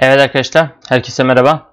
Evet arkadaşlar, herkese merhaba.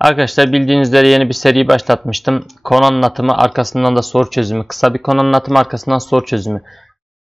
Arkadaşlar bildiğiniz üzere yeni bir seri başlatmıştım. Konu anlatımı, arkasından da soru çözümü. Kısa bir konu anlatımı, arkasından soru çözümü.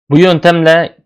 Bu yöntemle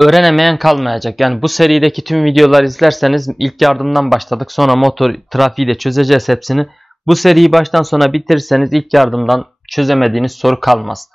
öğrenemeyen kalmayacak. Yani bu serideki tüm videoları izlerseniz ilk yardımdan başladık. Sonra motor, trafiği de çözeceğiz hepsini. Bu seriyi baştan sona bitirirseniz ilk yardımdan çözemediğiniz soru kalmaz.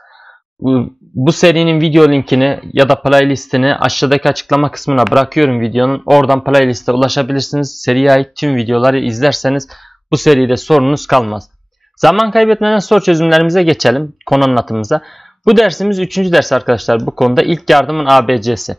Bu, serinin video linkini ya da playlistini aşağıdaki açıklama kısmına bırakıyorum videonun. Oradan playliste ulaşabilirsiniz. Seriye ait tüm videoları izlerseniz bu seride sorunuz kalmaz. Zaman kaybetmeden soru çözümlerimize geçelim. Konu anlatımıza. Bu dersimiz 3. ders arkadaşlar bu konuda ilk yardımın ABC'si.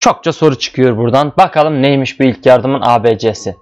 Çokça soru çıkıyor buradan. Bakalım neymiş bu ilk yardımın ABC'si.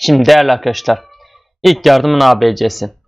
Şimdi değerli arkadaşlar ilk yardımın ABC'si.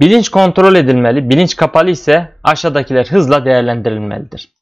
Bilinç kontrol edilmeli. Bilinç kapalı ise aşağıdakiler hızla değerlendirilmelidir.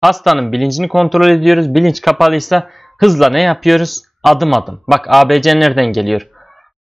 Hastanın bilincini kontrol ediyoruz. Bilinç kapalı ise hızla ne yapıyoruz? Adım adım. Bak ABC nereden geliyor?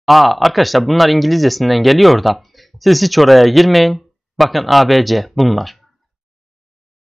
A arkadaşlar bunlar İngilizcesinden geliyor da siz hiç oraya girmeyin. Bakın ABC bunlar.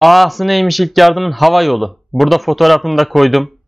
A'sı neymiş ilk yardımın? Hava yolu. Burada fotoğrafını da koydum.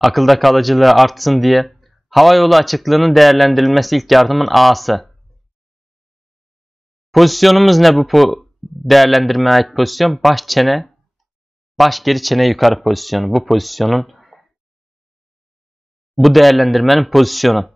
Akılda kalıcılığı artsın diye. Hava yolu açıklığının değerlendirilmesi ilk yardımın A'sı. Pozisyonumuz ne bu po değerlendirmeye ait pozisyon? Baş çene, baş geri çene yukarı pozisyonu. Bu pozisyonun bu değerlendirmenin pozisyonu.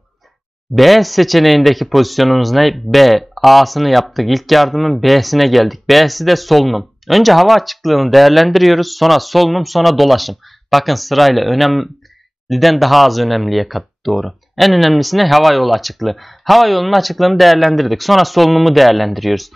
B seçeneğindeki pozisyonumuz ne? B. A'sını yaptık. İlk yardımın B'sine geldik. B'si de solunum. Önce hava açıklığını değerlendiriyoruz. Sonra solunum, sonra dolaşım. Bakın sırayla önemliden daha az önemliye kat doğru. En önemlisi ne? Hava yolu açıklığı. Hava yolunun açıklığını değerlendirdik. Sonra solunumu değerlendiriyoruz.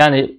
Yani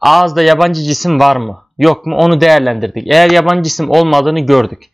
ağızda yabancı cisim var mı? Yok mu? Onu değerlendirdik. Eğer yabancı cisim olmadığını gördük.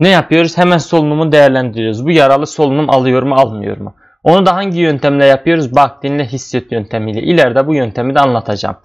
Ne yapıyoruz? Hemen solunumu değerlendiriyoruz. Bu yaralı solunum alıyor mu almıyor mu? Onu da hangi yöntemle yapıyoruz? Bak dinle hisset yöntemiyle. İleride bu yöntemi de anlatacağım.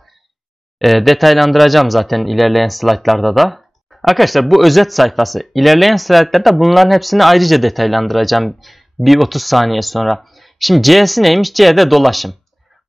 E, detaylandıracağım zaten ilerleyen slaytlarda da. Arkadaşlar bu özet sayfası. İlerleyen slaytlarda bunların hepsini ayrıca detaylandıracağım bir 30 saniye sonra. Şimdi C'si neymiş? C'de dolaşım.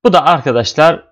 Bu da arkadaşlar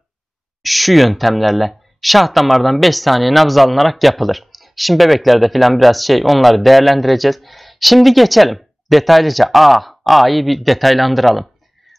şu yöntemlerle şah damardan 5 saniye nabız alınarak yapılır. Şimdi bebeklerde filan biraz şey onları değerlendireceğiz. Şimdi geçelim detaylıca A. A'yı bir detaylandıralım.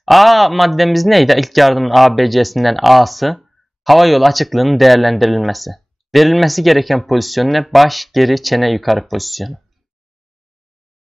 A maddemiz neydi? İlk yardımın ABC'sinden A'sı hava yolu açıklığının değerlendirilmesi. Verilmesi gereken pozisyon ne? Baş, geri, çene, yukarı pozisyonu.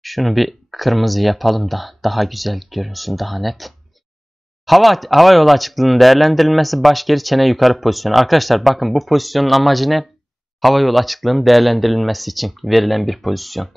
Şunu bir kırmızı yapalım da daha güzel görünsün, daha net. Hava, hava yolu açıklığının değerlendirilmesi baş, geri, çene, yukarı pozisyonu. Arkadaşlar bakın bu pozisyonun amacı ne? Hava yolu açıklığının değerlendirilmesi için verilen bir pozisyon.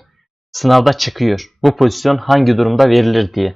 Sınavda çıkıyor. Bu pozisyon hangi durumda verilir diye.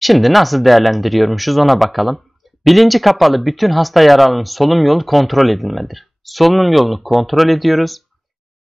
Şimdi nasıl değerlendiriyormuşuz ona bakalım. Bilinci kapalı bütün hasta yaralının solunum yolu kontrol edilmelidir. Solunum yolunu kontrol ediyoruz.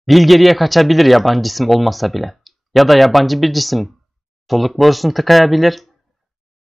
Dil geriye kaçabilir yabancı cisim olmasa bile. Ya da yabancı bir cisim soluk borusunu tıkayabilir.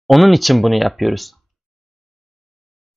Onun için bunu yapıyoruz.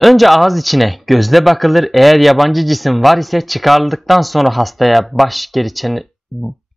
Önce ağız içine gözle bakılır. Eğer yabancı cisim var ise çıkarıldıktan sonra hastaya baş geri çene,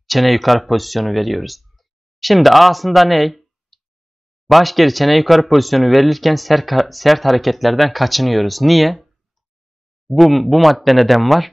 çene yukarı pozisyonu veriyoruz. Şimdi ağzında ne? Baş geri çene yukarı pozisyonu verilirken sert, sert hareketlerden kaçınıyoruz. Niye? Bu, bu madde neden var?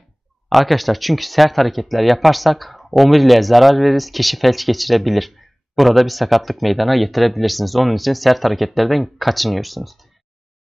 Arkadaşlar çünkü sert hareketler yaparsak omuriliğe zarar veririz. Kişi felç geçirebilir. Burada bir sakatlık meydana getirebilirsiniz. Onun için sert hareketlerden kaçınıyorsunuz.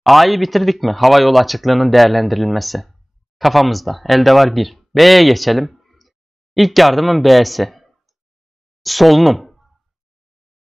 A'yı bitirdik mi? Hava yolu açıklığının değerlendirilmesi. Kafamızda. Elde var 1. B'ye geçelim. İlk yardımın B'si. Solunum.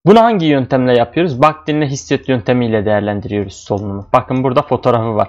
Bunu hangi yöntemle yapıyoruz? Bak dinle hisset yöntemiyle değerlendiriyoruz solunumu. Bakın burada fotoğrafı var.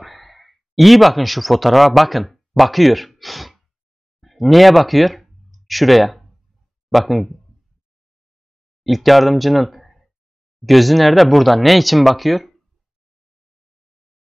İyi bakın şu fotoğrafa bakın. Bakıyor. Neye bakıyor? Şuraya. Bakın ilk yardımcının gözü nerede? Burada. Ne için bakıyor?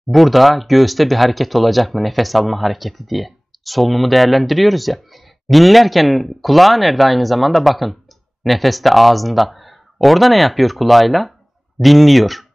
Burada göğüste bir hareket olacak mı? Nefes alma hareketi diye. Solunumu değerlendiriyoruz ya. Dinlerken kulağı nerede aynı zamanda? Bakın. Nefeste ağzında. Orada ne yapıyor kulağıyla? Dinliyor.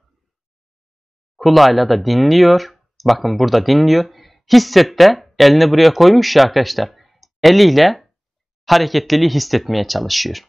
Kulağıyla da dinliyor. Bakın burada dinliyor. Hisset de elini buraya koymuş ya arkadaşlar. Eliyle hareketliliği hissetmeye çalışıyor.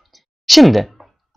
Şimdi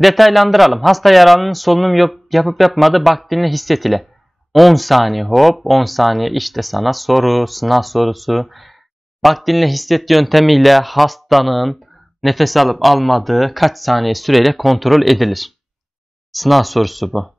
detaylandıralım. Hasta yaralının solunum yapıp yapmadı bak dinle hisset ile. 10 saniye hop 10 saniye işte sana soru sınav sorusu. Bak dinle hisset yöntemiyle hastanın nefes alıp almadığı kaç saniye süreyle kontrol edilir? Sınav sorusu bu.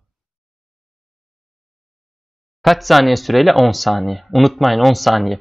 Kaç saniye süreyle? 10 saniye. Unutmayın 10 saniye.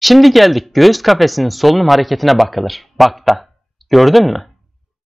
Şimdi geldik göğüs kafesinin solunum hareketine bakılır. Bak da. Gördün mü?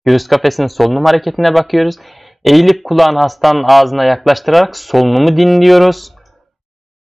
Göğüs kafesinin solunum hareketine bakıyoruz. Eğilip kulağın hastanın ağzına yaklaştırarak solunumu dinliyoruz.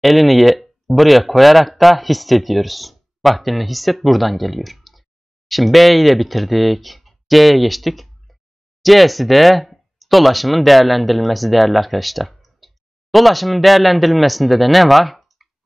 Elini buraya koyarak da hissediyoruz. Bak dinle hisset buradan geliyor. Şimdi B ile bitirdik. C'ye geçtik. C'si de dolaşımın değerlendirilmesi değerli arkadaşlar. Dolaşımın değerlendirilmesinde de ne var?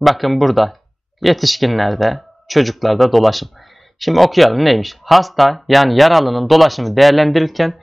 Bakın burada yetişkinlerde, çocuklarda dolaşım. Şimdi okuyalım neymiş? Hasta yani yaralının dolaşımı değerlendirirken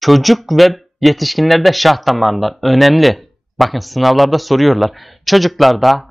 çocuk ve yetişkinlerde şah damarından önemli. Bakın sınavlarda soruyorlar. Çocuklarda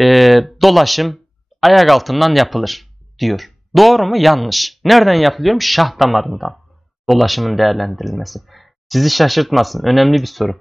e, dolaşım ayak altından yapılır diyor. Doğru mu? Yanlış. Nereden yapılıyor? Şah damarından. Dolaşımın değerlendirilmesi. Sizi şaşırtmasın. Önemli bir soru.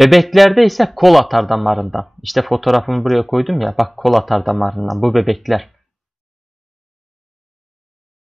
Bebeklerde ise kol atar damarından. İşte fotoğrafımı buraya koydum ya. Bak kol atar damarından. Bu bebekler.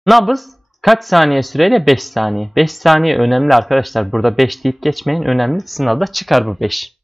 Nabız kaç saniye süreyle? 5 saniye. 5 saniye önemli arkadaşlar. Burada 5 deyip geçmeyin. Önemli. Sınavda çıkar bu 5.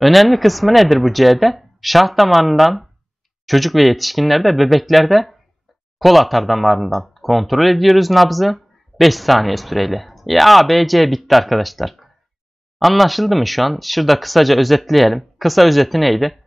Önemli kısmı nedir bu C'de? Şah damarından çocuk ve yetişkinlerde, bebeklerde kol atar damarından kontrol ediyoruz nabzı. 5 saniye süreyle. Ya B, C bitti arkadaşlar. Anlaşıldı mı şu an? Şurada kısaca özetleyelim. Kısa özeti neydi?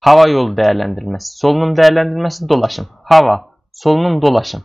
Hava yolu değerlendirmesi, solunum değerlendirmesi, dolaşım. Hava, solunum, dolaşım.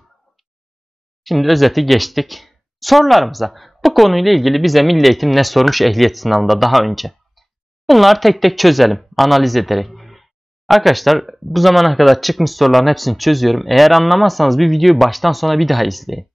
Şimdi özeti geçtik. Sorularımıza. Bu konuyla ilgili bize Milli Eğitim ne sormuş ehliyet sınavında daha önce? Bunları tek tek çözelim analiz ederek. Arkadaşlar bu zamana kadar çıkmış soruların hepsini çözüyorum. Eğer anlamazsanız bir videoyu baştan sona bir daha izleyin.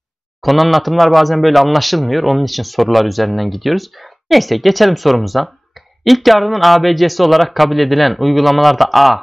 Konu anlatımlar bazen böyle anlaşılmıyor. Onun için sorular üzerinden gidiyoruz. Neyse geçelim sorumuza. İlk yardımın ABC'si olarak kabul edilen uygulamalarda A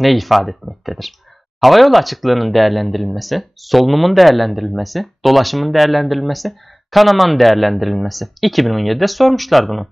ne ifade etmektedir? Havayolu açıklığının değerlendirilmesi, solunumun değerlendirilmesi, dolaşımın değerlendirilmesi, kanamanın değerlendirilmesi. 2017'de sormuşlar bunu.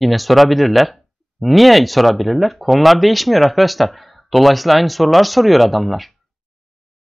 Yine sorabilirler. Niye sorabilirler? Konular değişmiyor arkadaşlar. Dolayısıyla aynı sorular soruyor adamlar.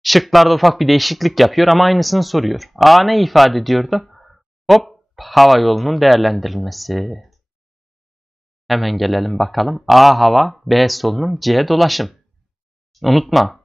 Şıklarda ufak bir değişiklik yapıyor ama aynısını soruyor. A ne ifade ediyordu? Hava yolunun değerlendirilmesi. Hemen gelelim bakalım. A hava, B solunum, C dolaşım. Unutma.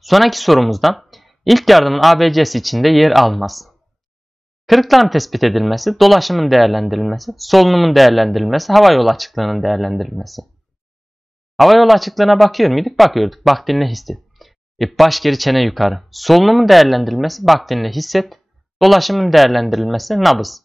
Sonraki sorumuzda ilk yardımın ABC'si içinde yer almaz. Kırıkların tespit edilmesi, dolaşımın değerlendirilmesi, solunumun değerlendirilmesi, hava yolu açıklığının değerlendirilmesi. Hava yolu açıklığına bakıyor muyduk? Bakıyorduk. Bak dinle hisset. E, baş geri çene yukarı. Solunumun değerlendirilmesi, bak dinle hisset. Dolaşımın değerlendirilmesi, nabız.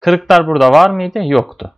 Kırıklar burada var mıydı? Yoktu.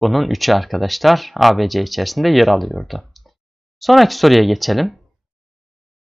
Bunun üçü arkadaşlar ABC içerisinde yer alıyordu. Sonraki soruya geçelim.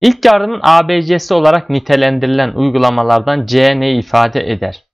İlk yardımın ABC'si olarak nitelendirilen uygulamalardan C ne ifade eder?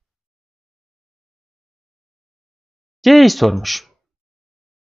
C'yi sormuş.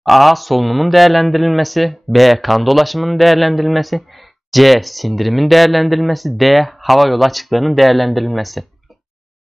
A. Solunumun değerlendirilmesi. B. Kan dolaşımının değerlendirilmesi. C. Sindirimin değerlendirilmesi. D. Hava yolu açıklarının değerlendirilmesi.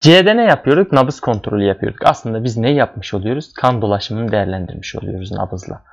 C'de ne yapıyorduk? Nabız kontrolü yapıyorduk. Aslında biz ne yapmış oluyoruz? Kan dolaşımını değerlendirmiş oluyoruz nabızla.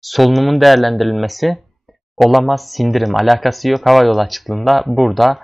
Solunumun değerlendirilmesi olamaz. Sindirim alakası yok. Hava yolu açıklığında burada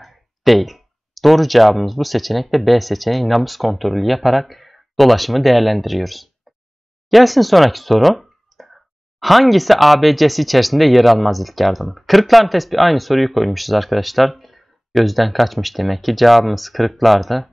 değil. Doğru cevabımız bu seçenekte B seçeneği nabız kontrolü yaparak dolaşımı değerlendiriyoruz. Gelsin sonraki soru. Hangisi ABC'si içerisinde yer almaz ilk yardım? Kırıklar tespit aynı soruyu koymuşuz arkadaşlar. Gözden kaçmış demek ki. Cevabımız kırıklardı.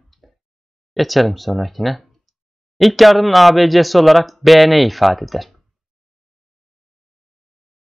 Geçelim sonrakine. İlk yardımın ABC'si olarak B ne ifade eder?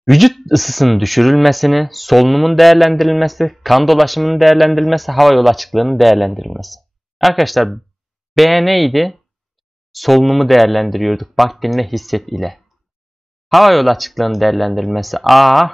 Vücut ısısının düşürülmesini, solunumun değerlendirilmesi, kan dolaşımının değerlendirilmesi, hava yolu açıklığının değerlendirilmesi. Arkadaşlar B neydi? Solunumu değerlendiriyorduk. Bak dinle hisset ile. Hava yolu açıklığının değerlendirilmesi A,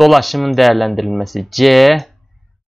dolaşımın değerlendirilmesi C,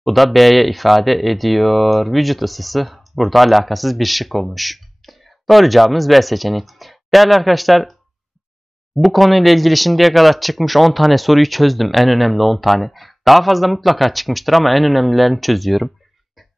bu da B'ye ifade ediyor. Vücut ısısı burada alakasız bir şık olmuş. Doğru cevabımız B seçeneği. Değerli arkadaşlar bu konuyla ilgili şimdiye kadar çıkmış 10 tane soruyu çözdüm. En önemli 10 tane. Daha fazla mutlaka çıkmıştır ama en önemlilerini çözüyorum.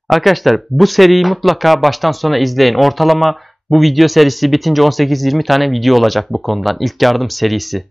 Arkadaşlar bu seriyi mutlaka baştan sona izleyin. Ortalama bu video serisi bitince 18-20 tane video olacak bu konudan. İlk yardım serisi.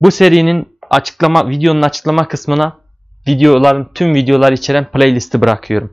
Bu serinin açıklama videonun açıklama kısmına videoların tüm videolar içeren playlisti bırakıyorum.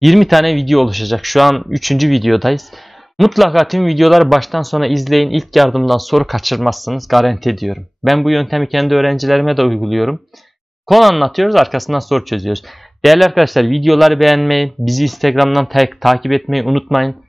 20 tane video oluşacak. Şu an 3. videodayız. Mutlaka tüm videoları baştan sona izleyin. İlk yardımdan soru kaçırmazsınız. Garanti ediyorum. Ben bu yöntemi kendi öğrencilerime de uyguluyorum. Konu anlatıyoruz. Arkasından soru çözüyoruz. Değerli arkadaşlar videoları beğenmeyi, bizi Instagram'dan ta takip etmeyi unutmayın.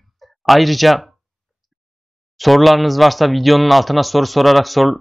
Ayrıca sorularınız varsa videonun altına soru sorarak sor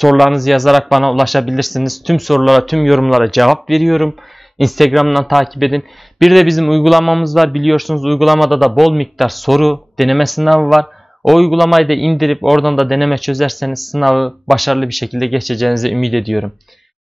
sorularınızı yazarak bana ulaşabilirsiniz. Tüm sorulara, tüm yorumlara cevap veriyorum. Instagram'dan takip edin. Bir de bizim uygulamamız var. Biliyorsunuz uygulamada da bol miktar soru, deneme sınavı var. O uygulamayı da indirip oradan da deneme çözerseniz sınavı başarılı bir şekilde geçeceğinizi ümit ediyorum.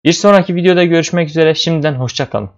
Bir sonraki videoda görüşmek üzere. Şimdiden hoşçakalın.